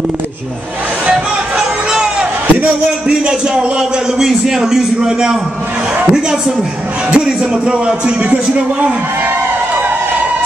You know what? Being that y'all love that Louisiana music right now, we got some goodies I'm gonna throw out to you because you know why?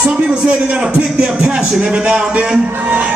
Some people say they gotta pick their passion every now and then.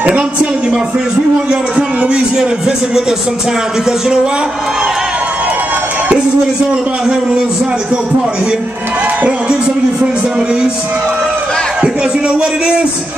And I'm telling you, my friends, we want y'all to come to Louisiana and visit with us sometime because you know why? This is what it's all about, having a little Zydeco party here. And I'll give some of your friends some of these. Because you know what it is?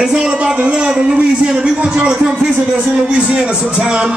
It's all about the love of Louisiana. We want y'all to come visit us in Louisiana sometime.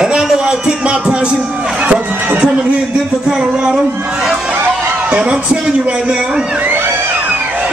And I know I picked my passion from coming here in Denver, Colorado. And I'm telling you right now,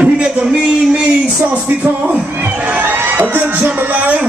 we make a mean, mean sauce piquante, a good jambalaya.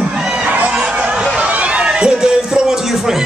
Here, Dave, throw one to your friend.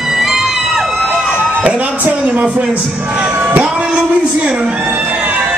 And I'm telling you, my friends, down in Louisiana,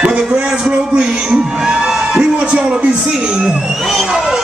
where the grass grow green, we want y'all to be seen.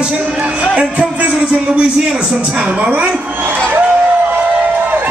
Passion and come visit us in Louisiana sometime, all right?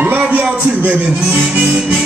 Love y'all too, baby.